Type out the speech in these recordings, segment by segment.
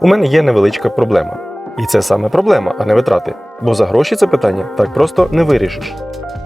у мене є невеличка проблема. І це саме проблема, а не витрати. Бо за гроші це питання так просто не вирішиш.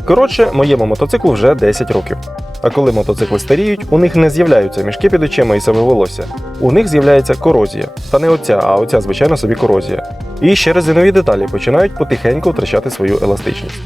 Коротше, моєму мотоциклу вже 10 років. А коли мотоцикли старіють, у них не з'являються мішки під очима і сиве волосся. У них з'являється корозія. Та не оця, а оця звичайно собі корозія. І ще резинові деталі починають потихеньку втрачати свою еластичність.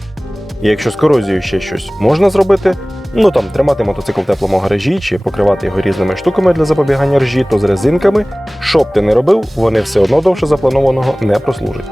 І якщо з корозією ще щось можна зробити, ну там тримати мотоцикл в теплому гаражі чи покривати його різними штуками для запобігання ржі, то з резинками, що б ти не робив, вони все одно довше запланованого не прослужать.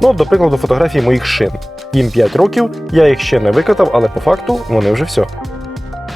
Ну, до прикладу, фотографії моїх шин. Їм 5 років, я їх ще не викатав, але по факту вони вже все.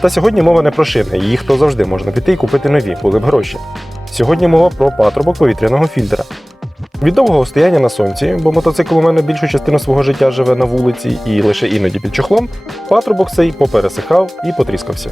Та сьогодні мова не про шини, їх то завжди можна піти і купити нові, були б гроші. Сьогодні мова про патрубок повітряного фільтра. Від довгого стояння на сонці, бо мотоцикл у мене більшу частину свого життя живе на вулиці і лише іноді під чохлом, патрубок цей попересихав і потріскався.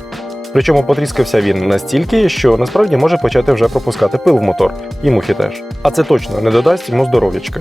Причому потріскався він настільки, що насправді може почати вже пропускати пил в мотор, і мухи теж. А це точно не додасть йому здоров'ячка.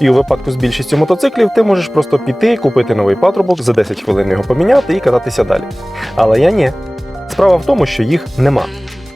І у випадку з більшістю мотоциклів ти можеш просто піти, купити новий патрубок, за 10 хвилин його поміняти і кататися далі. Але я ні. Справа в тому, що їх нема.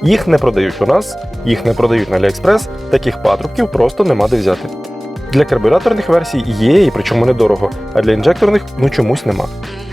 Їх не продають у нас, їх не продають на AliExpress, таких патрубків просто нема де взяти. Для карбюраторних версій є, і причому недорого, а для інжекторних ну чомусь нема.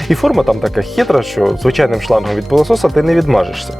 І форма там така хитра, що звичайним шлангом від пилососа ти не відмажешся.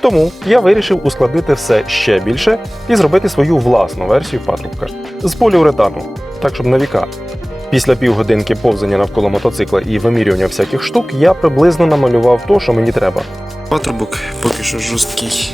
Тому я вирішив ускладнити все ще більше і зробити свою власну версію патрубка з поліуретану, так щоб на віка. Після півгодинки повзання навколо мотоцикла і вимірювання всяких штук я приблизно намалював то, що мені треба. Патрубок поки що жорсткий.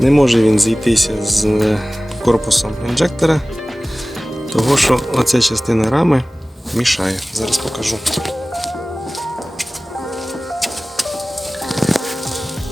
Не може він зійтися з корпусом інжектора, того що оця частина рами мішає. Зараз покажу.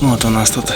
От у нас тут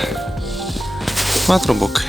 патрубок.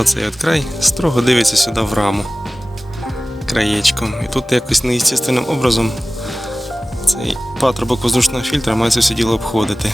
Оцей от край строго дивиться сюди в раму краєчком. І тут якось неестественним образом цей патрубок воздушного фільтра має це все діло обходити.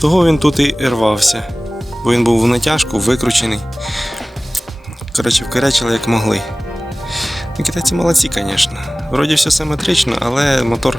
Того він тут і рвався, бо він був в натяжку, викручений. Коротше, вкорячили як могли. Ну, китайці молодці, звісно. Вроді все симетрично, але мотор,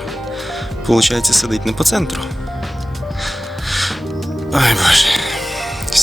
виходить, сидить не по центру. Ай боже.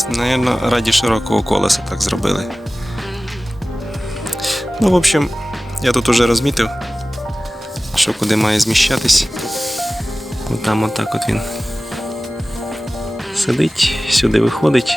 Наверно, раді широкого колеса так зробили. Ну, в общем, я тут уже розмітив, що куди має зміщатись. Там отак от він сидить, сюди виходить.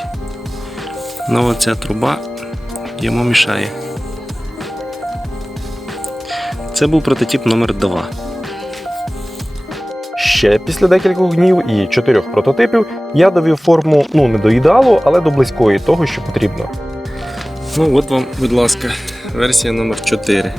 Ну оця труба йому мішає. Це був прототип номер 2 Ще після декількох днів і чотирьох прототипів я довів форму ну не до ідеалу, але до близької того, що потрібно. Ну, от вам, будь ласка, версія номер 4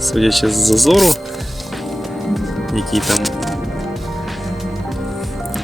Судячи з зазору, який там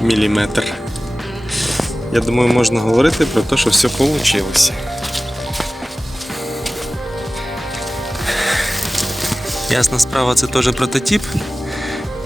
міліметр. Я думаю, можна говорити про те, що все вийшло. Ясна справа, це теж прототип,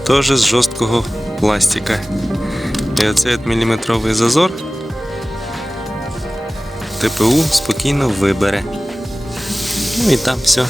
теж з жорсткого пластика. І оцей міліметровий зазор ТПУ спокійно вибере. Ну і там все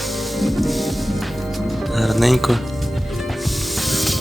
гарненько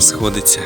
сходиться.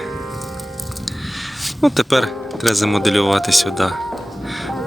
Ну, тепер треба замоделювати сюди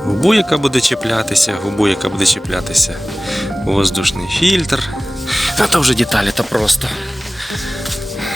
губу, яка буде чіплятися, губу, яка буде чіплятися, воздушний фільтр. А то вже деталі то просто.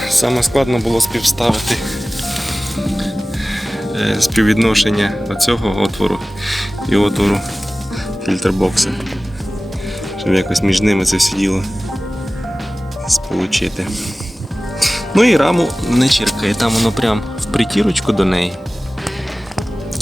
Саме складно було співставити е, співвідношення оцього отвору і отвору фільтрбокса. Щоб якось між ними це все діло сполучити. Ну і раму не чіркає, там воно прям в притірочку до неї.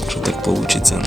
Що так вийде? Ну.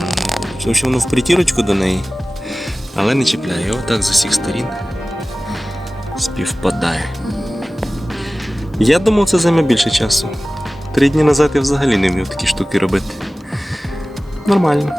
В общем, воно в притірочку до неї, але не чіпляє. Отак з усіх сторін співпадає. Я думав, це займе більше часу. Три дні назад я взагалі не вмів такі штуки робити. Нормально.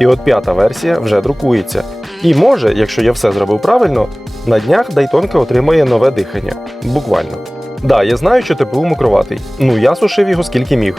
І от п'ята версія вже друкується. І може, якщо я все зробив правильно, на днях Дайтонка отримає нове дихання. Буквально. Да, я знаю, що ТПУ мокроватий. Ну я сушив його скільки міг.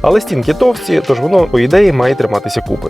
Але стінки товсті, тож воно, по ідеї, має триматися купи.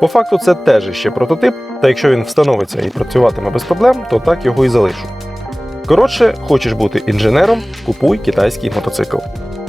По факту, це теж ще прототип, та якщо він встановиться і працюватиме без проблем, то так його і залишу. Коротше, хочеш бути інженером, купуй китайський мотоцикл.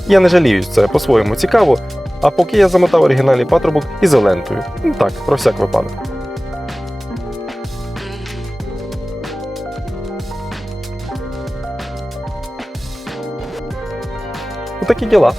Я не жаліюсь, це по-своєму цікаво, а поки я замотав оригінальний патрубок ізолентою. Ну так, про всяк випадок. Отакі діла.